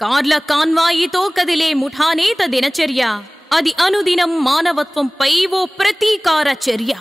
కార్ల కాన్వాయితో కదిలే ముఠానేత దినచర్య. అది అనుదినం మానవత్వంపై ఓ ప్రతీకార చర్య.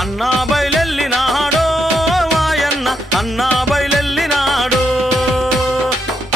అన్నా బయలెల్లినాడో వాయన్న అన్నా బయలెల్లినాడో.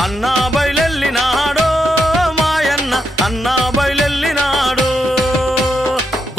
అన్నా బయలెల్లినాడో మాయన్న అన్నా బయలెల్లినాడో.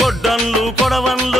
గొడ్డన్లు కొడవన్లు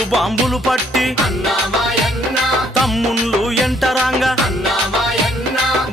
బాకులు బాంబులు పట్టి తమ్ముళ్ళు ఎంటరాంగా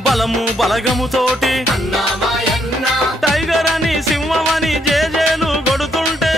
బలము బలగముతోటి టైగర్ అని సింహమని జేజేలు కొడుతుంటే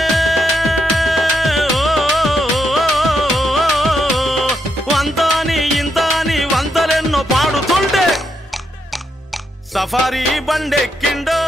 ఓ, వంతాని ఇంతాని వంతలెన్నో పాడుతుంటే సఫారీ బండెక్కిండో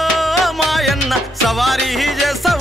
మాయన్న సవారీ చేస్తా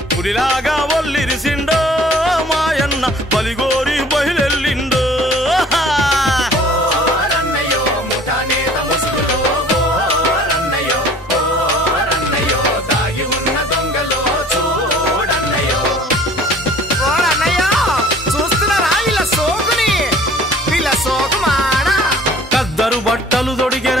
కద్దరు బట్టలు తొడిగెర.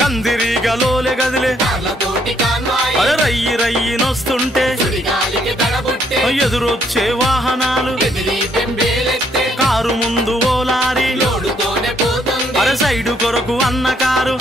కందిరీగలోలే గదిలే. అరే రయ్యి రయ్యి నొస్తుంటే ఎదురొచ్చే వాహనాలు. కారు ముందు ఓ లారీ. అరే సైడు కొరకు అన్న కారు.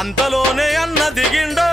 అంతలోనే అన్న దిగిండో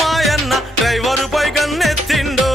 మాయన్న డ్రైవరు పై కన్నెత్తిండో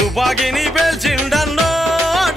తుపాకీని పేల్చిండన్నో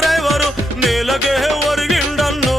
డ్రైవరు నేలకే ఒరిగిండన్నో.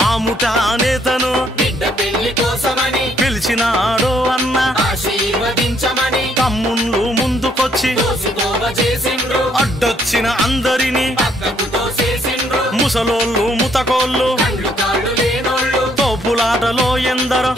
ఆ ముఠా నేతను బిడ్డ పెళ్ళి కోసమని పిలిచినాడో అన్న. ఆశీర్వదించమని తమ్ముళ్ళు ముందుకొచ్చి దోసుకోవ అడ్డొచ్చిన అందరినీ ముసలోళ్ళు ముతకోళ్ళు తోపులాటలో ఎందరో.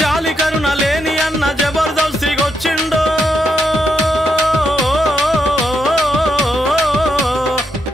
జాలి కరుణ లేని అన్న జబర్దస్తిగొచ్చిండో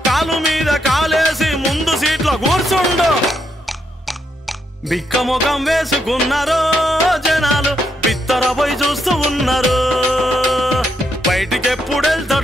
కాలు మీద కాలేసి ముందు సీట్లో కూర్చుండో. బిక్క ముఖం వేసుకున్నారో జనాలు. బిత్తరపోయి చూస్తూ ఉన్నారు. బయటికి ఎప్పుడు వెళ్తాడో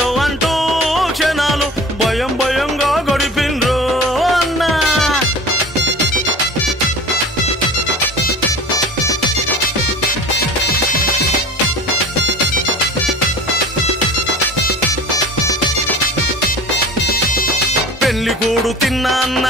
పెళ్ళి కూడు తిన్నా అన్న.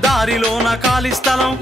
దారిలోన ఖాళీ స్థలం.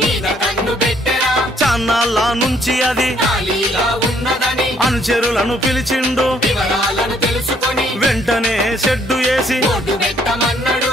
చాన్నాళ్ళ నుంచి అది అనుచరులను పిలిచిండు. వెంటనే షెడ్డు వేసి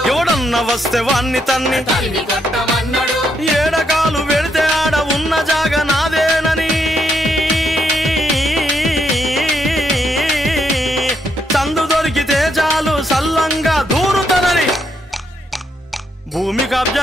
ఎవడన్న వస్తే వాణ్ణి తన్ని. తల్లి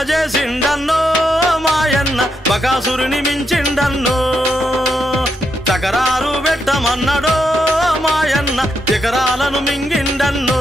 చేసిండన్నో మాయన్న బకాసురుని మించిండన్నో తకరారు పెట్టమన్నడో మాయన్న ఎకరాలను మింగిండన్నో.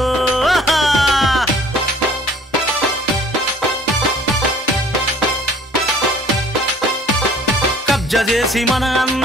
కబ్జా చేసి మన అన్న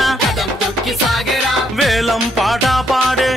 వేలం పాట పాడే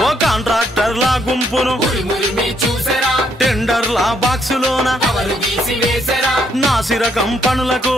ఓ కాంట్రాక్టర్ల గుంపును మురిమురిమి టెండర్ల బాక్సులోన నాసిరకం పనులకు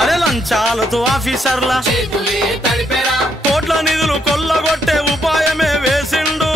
అరే లంచాలతో ఆఫీసర్ల కోట్ల నిధులు కొల్లగొట్టే ఉపాయమే వేసిండు.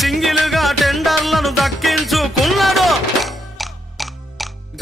సింగిలుగా టెండర్లను దక్కించుకున్నాడు.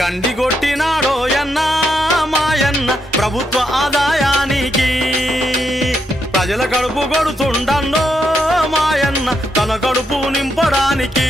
గండి కొట్టినాడో ఎన్నా మాయన్న ప్రభుత్వ ఆదాయానికి. ప్రజల కడుపు కొడుతుండన్నో మాయన్న తన కడుపు నింపడానికి.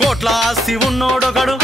కోట్ల ఆస్తి ఉన్నోడొకడు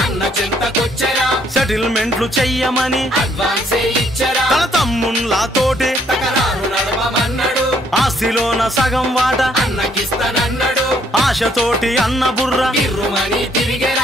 సెటిల్మెంట్లు చెయ్యమని. తన తమ్ముళ్ళ తోటి ఆస్తిలోన సగం వాట అన్నకిస్తానన్నాడు ఆశతోటి అన్న బుర్ర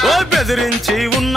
ఓ బెదిరించి ఉన్న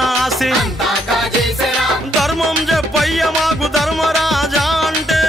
కాజేసరా ధర్మం చెప్పయ్య మాకు ధర్మరాజా అంటే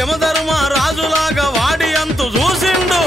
యమధర్మ రాజులాగా వాడి అంతు చూసిండు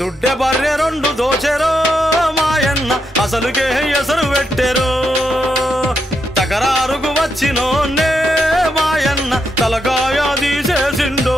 దుడ్డె బర్రె రెండు దోచెరో మాయన్న అసలుకే ఎసరు పెట్టెరో తగరారుకు వచ్చినోన్నే మాయన్న తలకాయ తీసేసిండో.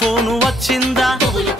ఫోను వచ్చిందా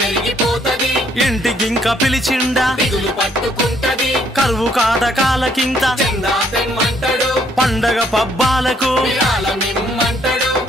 పెరిగిపోతది ఇంటికింక పిలిచిండా కరువు చందా తెమ్మంటాడు పండగ పబ్బాలకు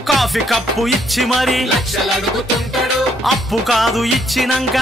కాఫీ కప్పు ఇచ్చి మరి అప్పు కాదు ఇచ్చినంక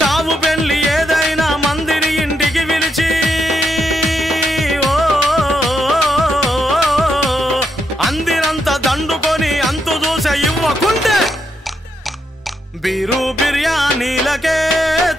చావు పెళ్ళి ఏదైనా మందిని ఇంటికి పిలిచి ఓ, అందినంత దండుకొని అంతు బీరు బిర్యానీలకే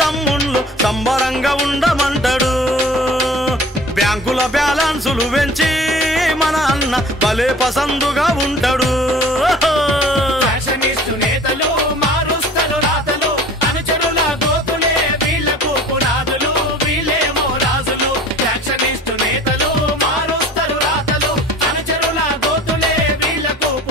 తమ్ముళ్ళు సంబరంగా ఉండమంటాడు. బ్యాంకుల బ్యాలన్సులు పెంచి మన అన్న భలే పసందుగా ఉంటాడు. నేతలు